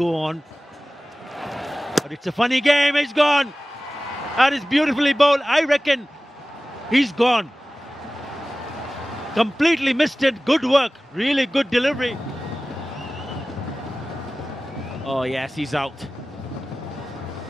go on. But it's a funny game. He's gone. That is beautifully bowled. I reckon he's gone. Completely missed it. Good work. Really good delivery. Oh, yes, he's out.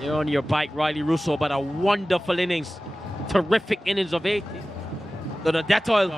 You're on your bike, Rilee Rossouw, but a wonderful innings. Terrific innings of eight. The Dettol.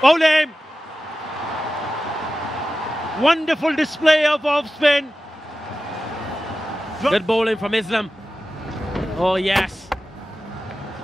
Bowled him. Wonderful display of off spin. Good bowling from Islam. Oh, yes.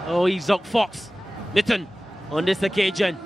Oh, he's out Fox. Mithun on this occasion.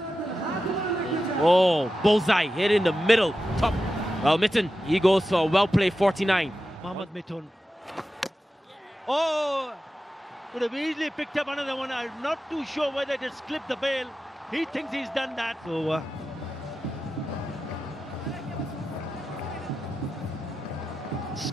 Oh, bullseye hit in the middle. Top. Well, Mithun, he goes for a well played 49. Mohammad Mithun. Oh, could have easily picked up another one. I'm not too sure whether it has clipped the bail. He thinks he's done that. So, uh,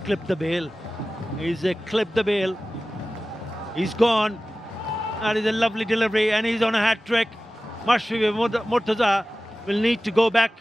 clipped the bail. He's uh, clipped the bail. He's gone. That is a lovely delivery, and he's on a hat trick. Mashrafe Mortaza will need to go back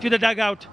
to the dugout.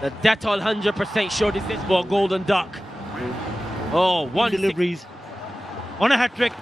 The Dettol 100% sure this is for Golden Duck. Oh, one deliveries on a hat trick.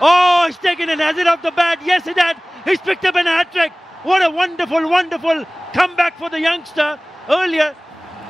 Oh, he's taken it. Has it off the bat? Yes, he did. He's picked up an hat trick. What a wonderful, wonderful comeback for the youngster. Earlier,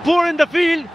poor in the field,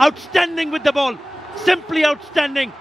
outstanding with the ball. Simply outstanding.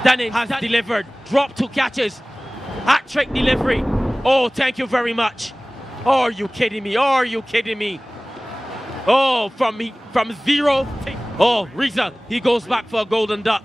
Stunning has delivered. Drop two catches. Hat trick delivery. Oh, thank you very much. Oh, are you kidding me? Are you kidding me? Oh, from from zero. Oh, Reza, he goes back for a golden duck.